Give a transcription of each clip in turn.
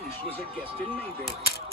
was a guest in Mayberry.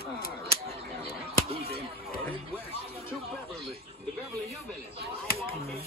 All right, all right. Who then headed west to Beverly. The Beverly Hillbillies. I.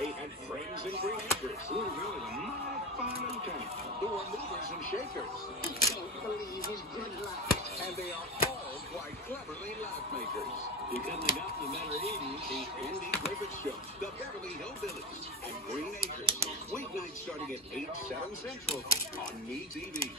They had friends in Green Acres. who were really mighty fine town. who were movers and shakers. I don't believe in good luck. And they are all quite cleverly laugh makers. You couldn't have gotten a better evening. The Andy Griffith Show, The Beverly Hillbillies, and Green Acres. Weeknights starting at 8, 7 Central on MeTV.